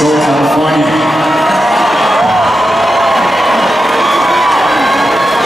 Stole, California.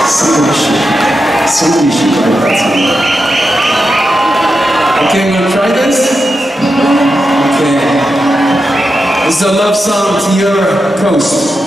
Somebody should, somebody should write that song. Okay, I'm gonna try this? Okay. This is a love song to your coast.